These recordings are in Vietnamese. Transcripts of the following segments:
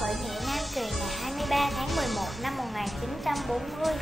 khởi nghĩa Nam Kỳ ngày 23 tháng 11 năm 1940.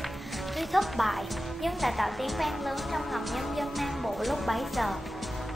Tuy thất bại, nhưng đã tạo tiếng vang lớn trong lòng nhân dân Nam Bộ lúc bấy giờ.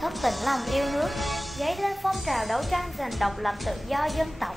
Thức tỉnh lòng yêu nước, dấy lên phong trào đấu tranh giành độc lập tự do dân tộc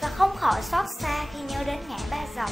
và không khỏi xót xa khi nhớ đến ngã ba dòng,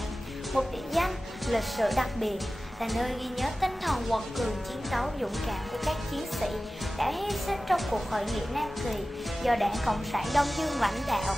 một địa danh lịch sử đặc biệt là nơi ghi nhớ tinh thần quật cường chiến đấu dũng cảm của các chiến sĩ đã hy sinh trong cuộc khởi nghĩa Nam Kỳ do Đảng Cộng sản Đông Dương lãnh đạo.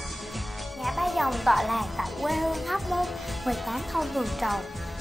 Ngã Ba Dòng tọa lạc tại quê hương Hóc Môn, 18 thôn Vườn Trầu.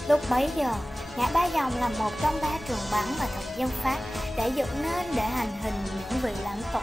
Lúc bấy giờ, Ngã Ba Dòng là một trong ba trường bắn và thực dân Pháp đã dựng nên để hành hình những vị lãnh tụ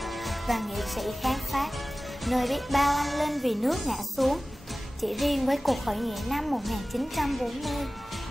và nghệ sĩ kháng Pháp, nơi biết bao anh lên vì nước ngã xuống. Chỉ riêng với cuộc khởi nghĩa năm 1940,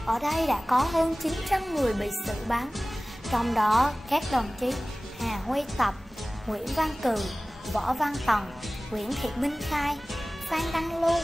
ở đây đã có hơn 900 người bị xử bắn, trong đó các đồng chí Hà Huy Tập, Nguyễn Văn Cừ, Võ Văn Tần, Nguyễn Thị Minh Khai, Phan Đăng Lưu,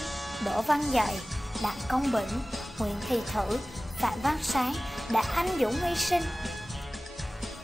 Đỗ Văn Dạy, Đặng Công Bỉnh, Nguyễn Thị Thử, Phạm Văn Sáng đã anh dũng hy sinh.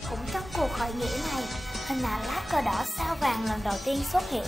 Cũng trong cuộc khởi nghĩa này, hình ảnh lá cờ đỏ sao vàng lần đầu tiên xuất hiện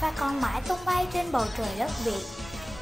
và còn mãi tung bay trên bầu trời đất Việt.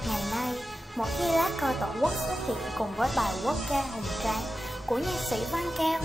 Ngày nay, mỗi khi lá cờ tổ quốc xuất hiện cùng với bài quốc ca hùng tráng của nhạc sĩ Văn Cao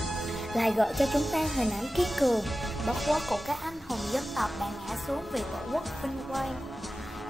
lại gợi cho chúng ta hình ảnh kiên cường, bất khuất của các anh hùng dân tộc đã ngã xuống vì tổ quốc vinh quang.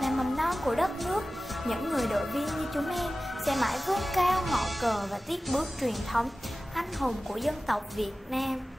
Là mầm non của đất nước, những người đội viên như chúng em sẽ mãi vươn cao ngọn cờ và tiếp bước truyền thống anh hùng của dân tộc Việt Nam.